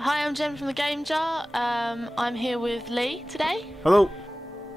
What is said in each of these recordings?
Hi, I'm Jenn from the Game Jar. Um, I'm here with Lee today. Hello.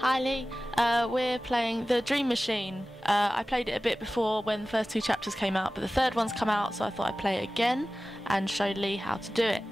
Hi, Lee. Uh, we're playing The Dream Machine. Uh, I played it a bit before when the first two chapters came out, but the third one's come out, so I thought I'd play it again and show Lee how to do it.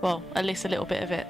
Well, at least a little bit of it.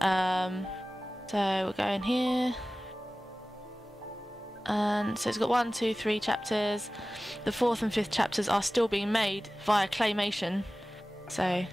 Um, so we're going here. And so it's got one, two, three chapters. The fourth and fifth chapters are still being made via Claymation. So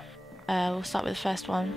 uh, we'll start with the first one.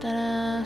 Ta-da.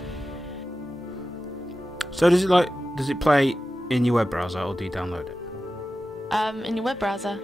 So does it like does it play in your web browser or do you download it? Um, in your web browser.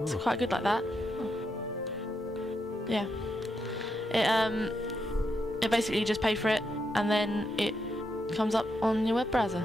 It's quite good like that. Yeah. It um, it basically just pay for it and then it comes up on your web browser.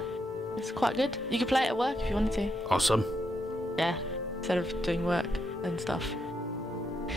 It's quite good. You could play it at work if you wanted to. Awesome. Yeah. Instead of doing work and stuff.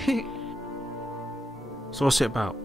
So what's it about?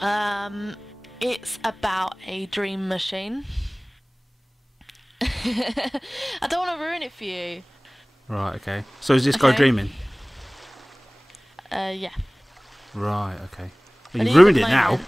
Um, it's about a dream machine. I don't want to ruin it for you. Right. Okay. So is this guy dreaming? Uh, yeah. Right. Okay. Well, you ruined it now.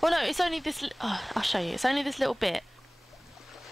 Well, no, it's only this. Oh, I'll show you. It's only this little bit.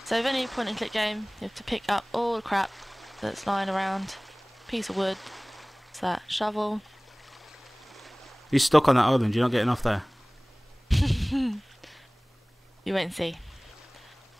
So, with any point and click game, you have to pick up all the crap that's lying around. Piece of wood. It's that? Shovel. He's stuck on that island. You're not getting off there. You wait and see.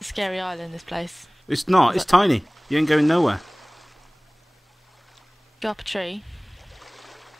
It's a scary island, this place. It's not. It's tiny. You ain't going nowhere. Go up a tree.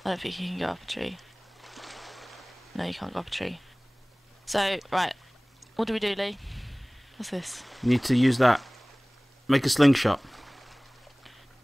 I don't think you can go up a tree. No, you can't go up a tree. So, right. What do we do, Lee? What's this? You need to use that. Make a slingshot.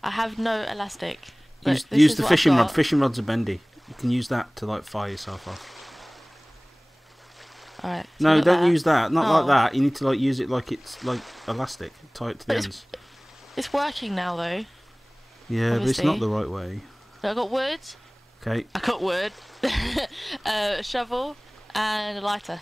I have no elastic. Look, Use, use the fishing rod. Fishing rods are bendy. You can use that to like fire yourself off. Alright. so No, don't that. use that. Not Oh. like that. You need to like use it like it's like elastic. Tie it to the it's- ends. It's working now, though. Yeah, but it's not the right way. So I got wood. Okay. I got wood. a shovel and a lighter.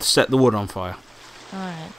Set the wood on fire. Alright.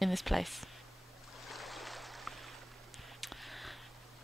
In this place.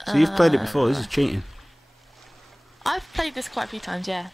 So you've played it before. Uh, This is cheating. I've played this quite a few times, yeah.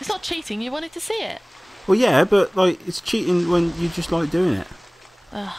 It's not cheating, you wanted to see it. Well, yeah, but like it's cheating when you just like doing it. Ugh.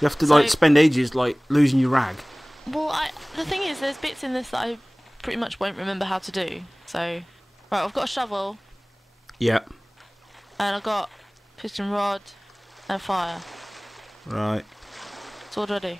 You have to So- like spend ages like losing your rag. Well, I the thing is, there's bits in this that I pretty much won't remember how to do. So, right, I've got a shovel Yep. and I've got piston rod and fire. Right. So what do I do?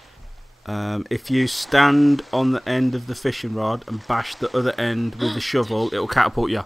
Um, if you stand on the end of the fishing rod and bash the other end with the shovel, it'll catapult you.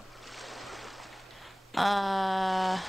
Uh.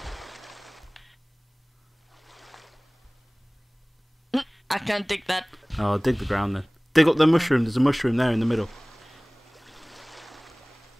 I can't dig that. Oh, dig the ground then. Dig up the mushroom. There's a mushroom there in the middle.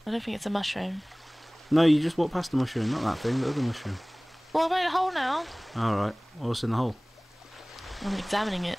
I don't think it's a mushroom. No, you just walk past the mushroom, not that thing, the other mushroom. Well, I made a hole now. All right. What's in the hole? I'm examining it.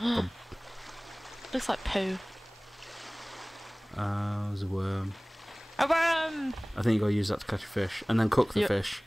Looks like poo. Uh, there's a worm. A worm! I think you gotta use that to catch a fish and then cook the Yep. fish.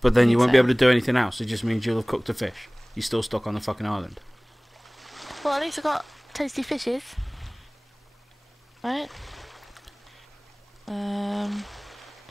But then you won't be able to do anything else. It just means you'll have cooked a fish. You're still stuck on the fucking island. Well, at least I got tasty fishes. Right? Um.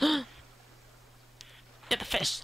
Get the fish.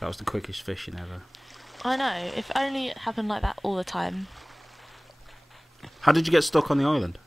That was the quickest fishing ever. I know. If only it happened like that all the time. How did you get stuck on the island?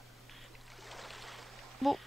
Well,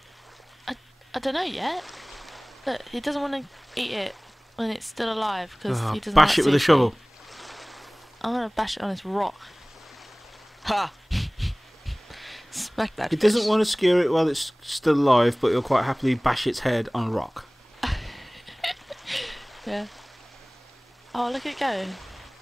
I I don't know yet. But he doesn't want to eat it when it's still alive because Ah, he doesn't. bash like it with a shovel. I'm gonna bash it on this rock. Ha! Smack that. He fish. doesn't want to skewer it while it's still alive, but he'll quite happily bash its head on a rock. Yeah. Oh, look at it go.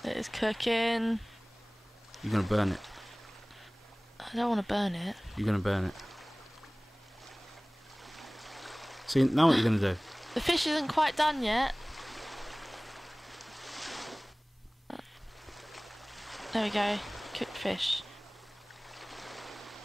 It is cooking. You're gonna burn it. I don't want to burn it. You're gonna burn it. See, now what you're gonna do? The fish isn't quite done yet. There we go. Cooked fish.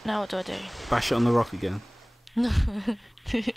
Now what do I do? Bash it on the rock again. the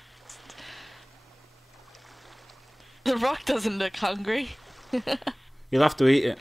rock doesn't look hungry. You'll have to eat it.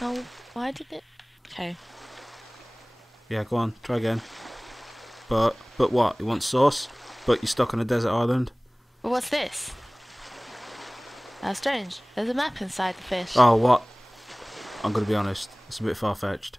Oh, why did it? Okay. Yeah, go on, try again. But but what? You want sauce? But you're stuck on a desert island. But what's this? How strange. There's a map inside the fish. Oh what? I'm gonna be honest. It's a bit far fetched.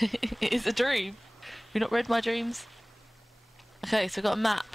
it's a dream. Have you not read my dreams? Okay, so I've got a map.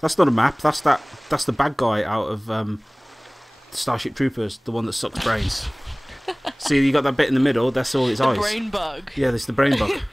That's not a map. That's that. That's the bad guy out of um, Starship Troopers, the one that sucks brains. See, you got that bit in the middle. That's all its The eyes. brain bug. Yeah, there's the brain bug.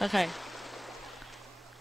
Okay.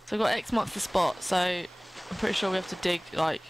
So I've got X marks the spot, so I'm pretty sure we have to dig, like,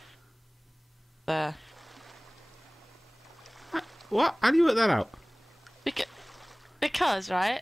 there. what? How do you work that out? Beca- because, right?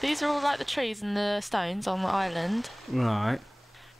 These are all like the trees and the stones on the island. Right.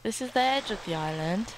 This is the edge of the island.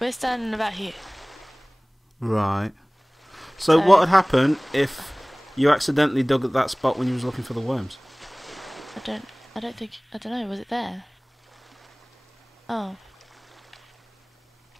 We're standing about here. Right. So So- what would happen if you accidentally dug at that spot when you was looking for the worms? I don't, I don't think, I don't know, was it there? Oh.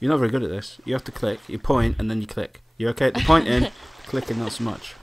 You're not very good at this. You have to click. You point and then you click. You're okay at the pointing, clicking not so much.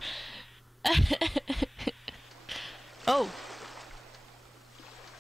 Oh!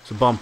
It's a bomb.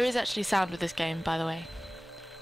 There is actually sound with this game, by the way.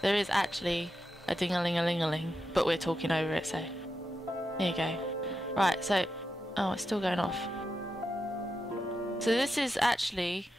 There is actually a ding a ling a ling a ling, but we're talking over it, so. There you go. Right, so. Oh, it's still going off. So this is actually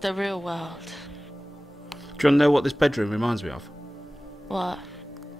the real world. Do you want to know what this bedroom reminds me of? What?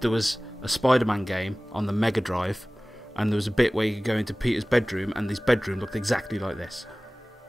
There was a Spider-Man game on the Mega Drive, and there was a bit where you could go into Peter's bedroom, and his bedroom looked exactly like this.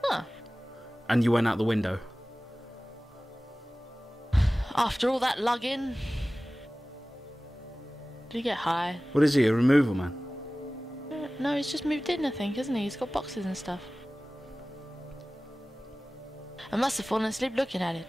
Huh. And you went out the window. After all that lugging. Did he get high? What is he? A removal man? Uh, No, he's just moved in, I think, isn't he? He's got boxes and stuff. I must have fallen asleep looking at it.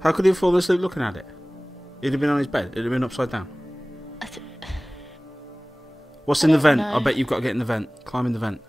How could he have fallen asleep looking at it? He'd have been on his bed. It'd have been upside down. I What's I in the vent? know. I bet you've got to get in the vent. Climb in the vent.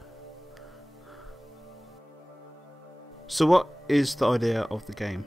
So what is the idea of the game?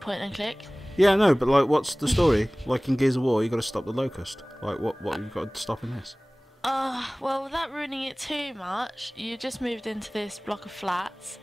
Point and click. Yeah, no, but like, what's the story? like in Gears of War, you got to stop the locust. Like, what? What you've got to stop in this? Uh, well, without ruining it too much, you just moved into this block of flats,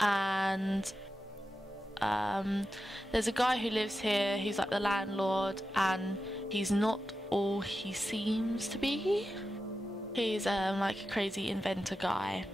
and um, there's a guy who lives here. He's like the landlord, and he's not all he seems to be. He's um, like a crazy inventor guy,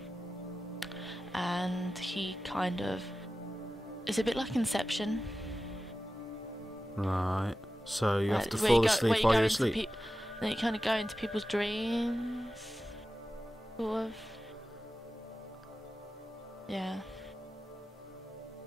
and he kind of is a bit like Inception. Right. So you have to fall go- asleep you while you're asleep. then you kind of go into people's dreams, sort of. Yeah.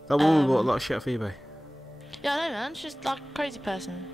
that woman um, bought a lot of shit off eBay. Yeah, I know, man. She's like a crazy person.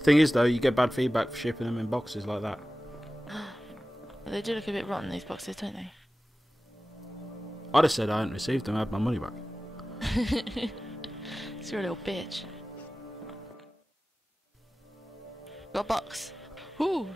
Thing is, though, you get bad feedback for shipping them in boxes like that. But they do look a bit rotten, these boxes, don't they? I'd have said I hadn't received them. I had my money back. You're a little bitch. Got a box. Ooh.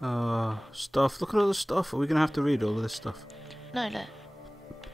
Uh, stuff. Look at all the stuff. Are we gonna have to read all of this stuff? No, look.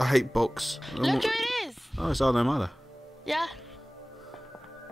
I hate books. Look who it is! Oh, it's Arno Mother. Yeah.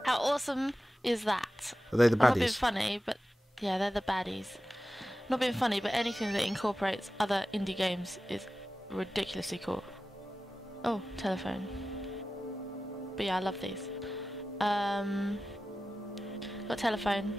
How awesome is that? Are they the I'm not being baddies? funny, but yeah, they're the baddies. Not being funny, but anything that incorporates other indie games is ridiculously cool. Oh, telephone. But yeah, I love these. Um, got telephone.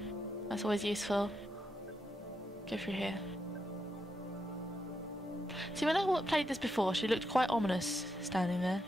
That's always useful. Go through here. See, when I played this before, she looked quite ominous standing there.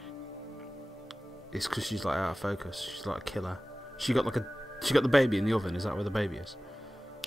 It's because she's like out of focus. She's like a killer. She got like a. She got the baby in the oven. Is that where the baby is?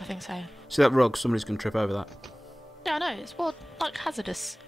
I think so. See that rug? Somebody's gonna trip over that. Yeah, I know. It's well, like hazardous.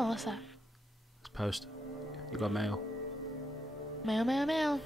Oh, what's that? It's post. You got mail. Mail, mail, mail.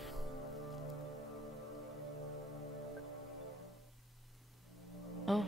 Oh.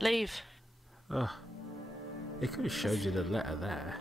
Leave. Ugh. It could have showed you the letter there.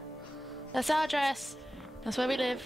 That's our address. That's where we live.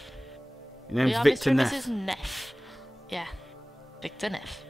Your we name's are Victor Mr. Neff. Mrs. Neff. Yeah. Victor Neff.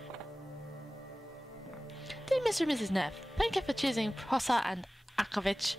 Dear Mr. and Mrs. Neff, thank you for choosing Prosa and Akovich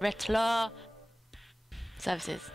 Retler Services.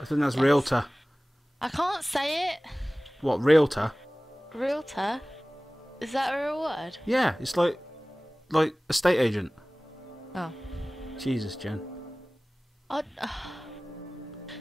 I think that's Yes. realtor. I can't say it. What realtor? Realtor? Is that a real word? Yeah, it's like like estate agent. Oh. Jesus, Jenn. I,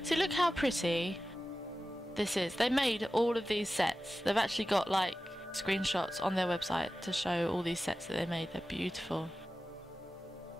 See, look how pretty this is. They made all of these sets. They've actually got like screenshots on their website to show all these sets that they made. They're beautiful.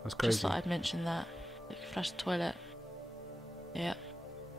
That's crazy. Just thought I'd mention that. Flush the toilet. Yeah.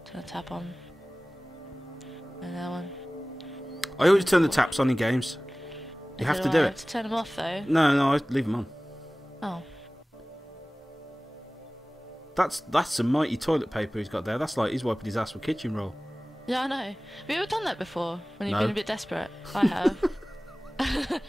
Turn the tap on. And that one. I always turn the taps on in games. You have to do have it. to turn them off though. No, no, I leave them on. Oh. That's that's some mighty toilet paper he's got there. That's like he's wiping his ass with kitchen roll. Yeah, I know. Have you ever done that before? When you've No. been a bit desperate? I have.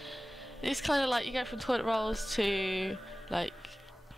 it's kind of like you go from toilet rolls to like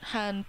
hand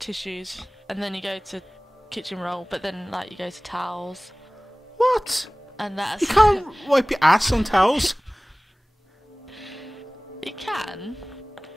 tissues, and then you go to kitchen roll, but then like you go to towels, What? and that's You can't wipe your ass on towels. you can.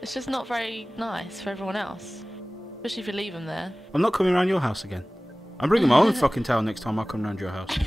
It's just not very nice for everyone else, especially if you leave them there. I'm not coming around your house again. I'm bringing my own fucking towel next time I come around your house.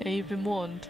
Yeah, you've been warned.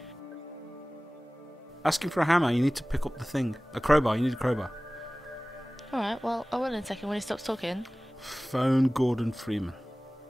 Asking for a hammer, you need to pick up the thing. A crowbar, you need a crowbar. All right. Well, I will in a second when he stops talking. Phone Gordon Freeman.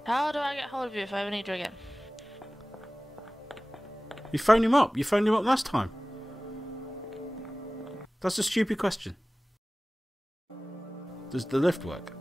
How do I get hold of you if I ever need you again? You phoned him up. You phoned him up last time. That's a stupid question. Does the lift work?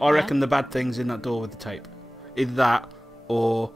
I Yeah. reckon the bad thing's in that door with the tape. Either that or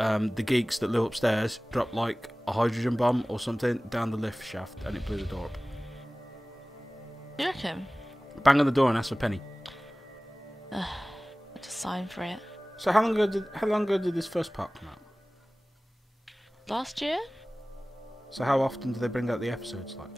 um, the geeks that live upstairs dropped like a hydrogen bomb or something down the lift shaft and it blew the door up. You reckon? Bang on the door and ask for Penny. I just sign for it. So how long ago did how long ago did this first part come out? Last year? So how often do they bring out the episodes like?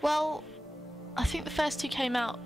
Well, I think the first two came out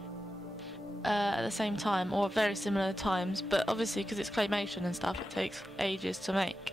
uh, at the same time or very similar times, but obviously because it's claymation and stuff, it takes ages to make.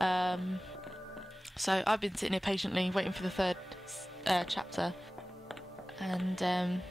Um, so I've been sitting here patiently waiting for the third uh, chapter, and um,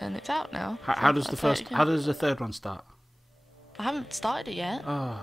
and it's out now. How, So how does the first how does the third one start? I haven't started it yet Oh,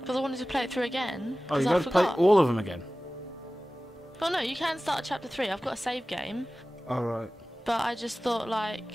because I wanted to play it through again. oh you got to play all of them again. Well, no, you can start chapter three. I've got a save game. All right. but I just thought like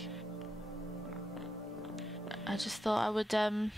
I just thought I would um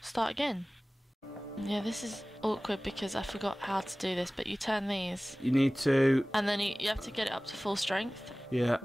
start again. Yeah, this is awkward because I forgot how to do this, but you turn these You need to and then you, you have to get it up to full strength. yeah.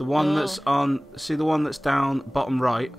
The one that's Oh. on see the one that's down bottom right.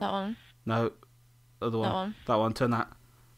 That one. No, other one. That one. That one. Turn that.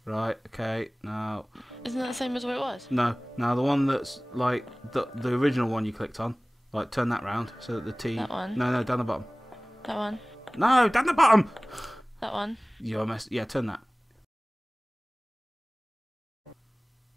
Right. Okay. Now. Isn't that the same as what it was? No. Now the one that's like the the original one you clicked on. Like turn that round so that the T. That one. No, no, down the bottom. That one. No, down the bottom. That one. You're mess. Yeah, turn that.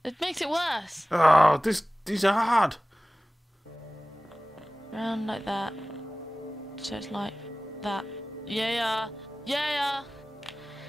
It makes it worse. Oh, this these are hard. Round like that. So it's like that. Yeah, yeah. Yeah, yeah.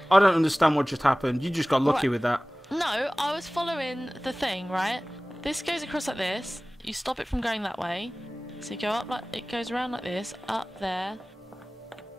I don't understand what just happened. You just got lucky What? with that. No, I was following the thing, right? This goes across like this. You stop it from going that way. So you go up like it goes around like this, up there.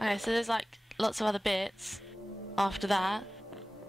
Okay, so there's like lots of other bits after that.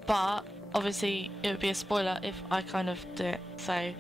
But obviously it would be a spoiler if I kind of do it. So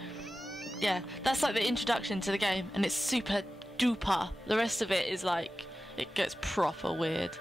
yeah, that's like the introduction to the game and it's super duper. The rest of it is like it gets proper weird.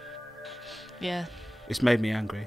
Yeah. It's made me angry.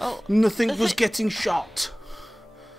Oh, Nothing was thi- getting shot.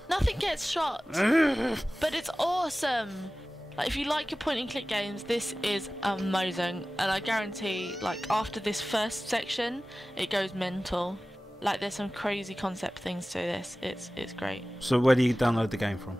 nothing gets shot. But it's awesome. Like if you like your point and click games, this is amazing. And I guarantee like after this first section, it goes mental. Like there's some crazy concept things to this. It's it's great. So where do you download the game from?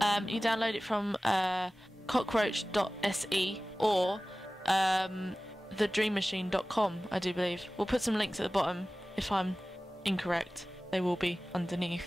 Um, you download it from uh, cockroach.se or um, thedreammachine.com, I do believe. We'll put some links at the bottom if I'm incorrect. They will be underneath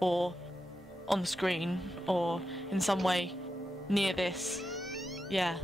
or on the screen or in some way near this. Yeah.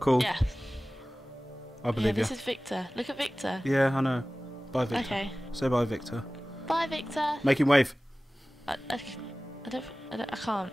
Cool. Yeah. I Yeah, believe this you. is Victor. Look at Victor. Yeah, I know. Bye, Victor. Okay. Say bye, Victor. Bye, Victor. Make him wave. I, I, I don't. I don't. I can't.